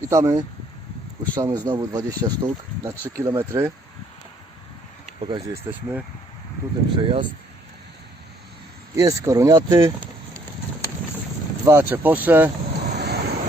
Witamy. Puszczamy znowu 20 sztuk na 3 km. Pokaż gdzie jesteśmy. Tu ten przejazd. Jest koroniaty. Dwa czeposze.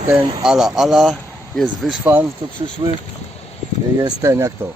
Ten ala ala. Jest wyszwan co przyszły. Jest ten jak to.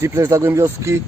Tipler Zagłębiowski.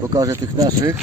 Pokażę tych naszych.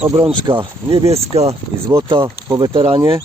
Obrączka niebieska i złota po weteranie.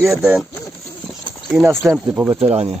Jeden i następny po weteranie.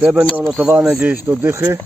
Te będą lotowane gdzieś do dychy.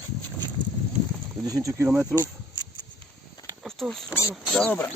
Do 10 km. W tą stronę. Dobra.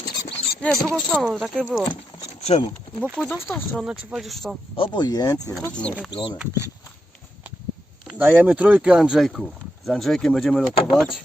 Nie, drugą stroną, tak jak było. Czemu? Bo pójdą w tą stronę, czy wolisz w tą? Obojętnie, na drugą stronę. Dajemy trójkę Andrzejku. Z Andrzejkiem będziemy lotować.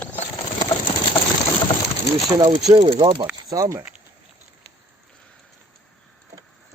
Już się nauczyły, zobacz, same.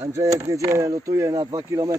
Andrzejek w niedzielę lotuje na 2 km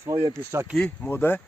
swoje pieszczaki młode,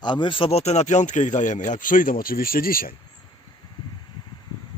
a my w sobotę na piątkę ich dajemy, jak przyjdą oczywiście dzisiaj.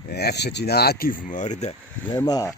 Nie, przecinaki w mordę, nie ma.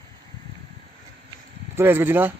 Która jest godzina?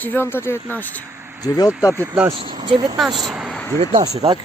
9.19. 9.15. 19. 19, tak?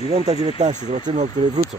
9.19, zobaczymy o której wrócą.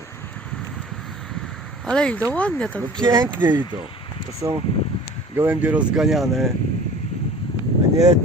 Ale idą ładnie tak. No pięknie idą. To są gołębie rozganiane. A nie,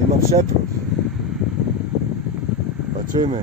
nie ma przeprów. Patrzymy.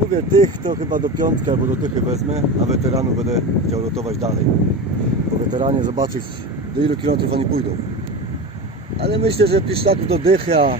Mówię tych to chyba do piątki albo do tychy wezmę, a weteranów będę chciał lotować dalej. Po weteranie zobaczyć do ilu kilometrów oni pójdą. Ale myślę, że piszczaków do dychy, a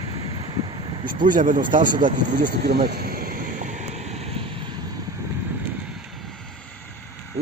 już później będą starsze do jakichś 20 kilometrów.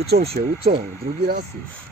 Uczą się, uczą. Drugi raz już.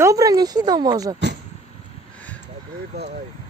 Dobra, niech idą może.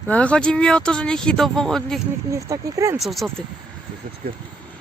No ale chodzi mi o to, że niech idą, bo niech, niech, niech tak nie kręcą, co ty? Troszeczkę.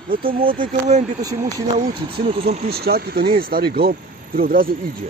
No to młode gołębie to się musi nauczyć. Synu, to są piszczaki, to nie jest stary gołąb, który od razu idzie.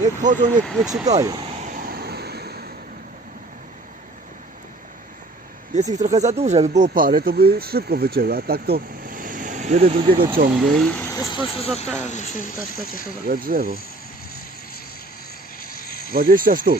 Niech chodzą, niech, niech szukają. Jest ich trochę za dużo, jakby było parę, to by szybko wycięły, a tak to jeden drugiego ciągnie i Już poszło za się widać będzie chyba. we drzewo. 20 sztuk.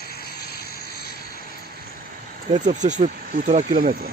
Te co przyszły półtora kilometra.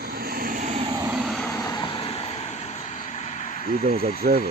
Idą za drzewo.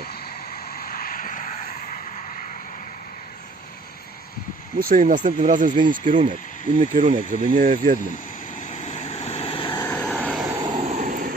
Muszę im następnym razem zmienić kierunek. Inny kierunek, żeby nie w jednym.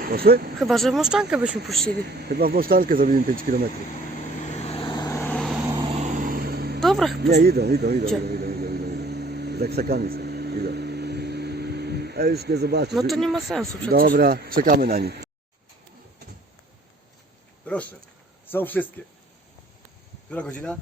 Poszły? Chyba, że moszczankę byśmy puścili. Chyba w Moszczankę zrobimy 5 km. Dobra, chyba. Nie, idą, idą, idą, idą, Gdzie? idą, idą, idą, idą. Za krzakami są, idą. A już nie zobaczysz. No to nie ma sensu przecież. Dobra, czekamy na nich. Proszę, są wszystkie. Która godzina?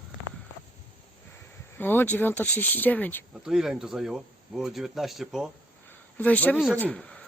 O, 9.39. No to ile im to zajęło? Było 19 po? 20 minut.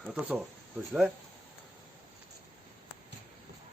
No to co? To źle?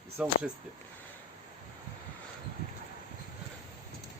I są wszystkie.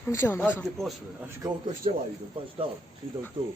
No Gdzie one są? Patrz, nie poszły, aż koło kościoła idą, patrz tam, idą tu.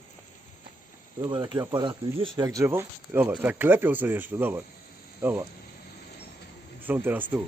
Zobacz jakie aparaty, widzisz jak drzewo? Zobacz, tak klepią sobie jeszcze, zobacz. Zobacz. Są teraz tu.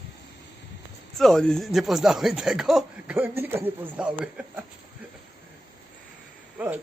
Co, oni nie poznały tego? Gołębnika nie poznały. Patrz.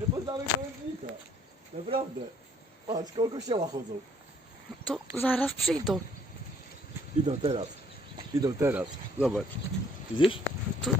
Nie poznały gołębnika. Naprawdę. Patrz, koło kościoła chodzą. To zaraz przyjdą. Idą teraz. Idą teraz. Zobacz. Widzisz? To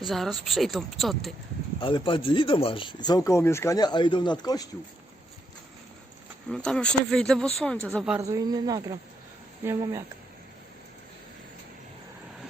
zaraz przyjdą, co ty? Ale patrz, gdzie idą masz. Są koło mieszkania, a idą nad kościół. No tam już nie wyjdę, bo słońce za bardzo i nie nagram. Nie mam jak.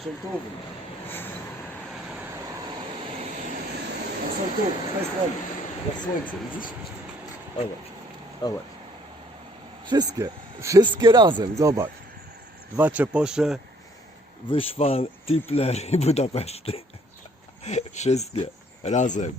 Są tu. A są tu, z tej strony. Jak słońce, widzisz? Zobacz. Zobacz. Wszystkie. Wszystkie razem, zobacz. Dwa czeposze, Wyszwan, Tipler i Budapeszty. Wszystkie. Razem.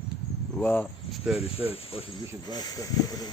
Dwa, cztery, sześć, osiem, dziesięć, dwadzieścia,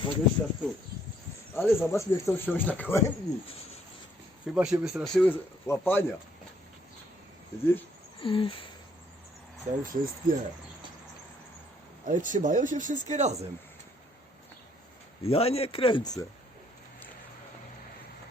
dwadzieścia sztuk. Ale zobacz, nie chcą wsiąść na gołębnik. Chyba się wystraszyły z łapania. Widzisz? Są wszystkie. Ale trzymają się wszystkie razem. Ja nie kręcę.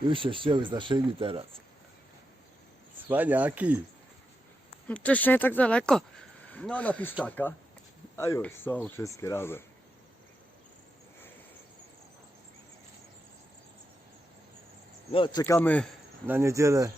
Już się ścięły z naszymi teraz. Cwaniaki. No to jeszcze nie tak daleko. No na piszczaka. A już są wszystkie razem. No czekamy na niedzielę.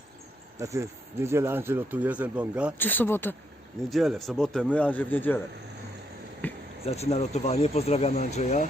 Znaczy w niedzielę Andrzej lotuje z Elbląga. Czy w sobotę? W niedzielę, w sobotę my, Andrzej w niedzielę. Zaczyna lotowanie, pozdrawiamy Andrzeja.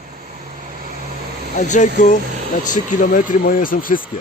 Andrzejku, na 3 km moje są wszystkie.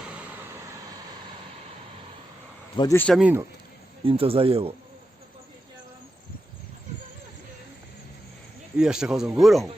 20 minut im to zajęło. I jeszcze chodzą górą.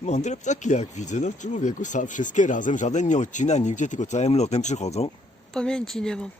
Mądre ptaki jak widzę, no człowieku, sam wszystkie razem, żaden nie odcina nigdzie, tylko całym lotem przychodzą. Pamięci nie mam.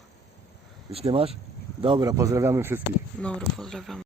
Już nie masz? Dobra, pozdrawiamy wszystkich. Dobra, pozdrawiam.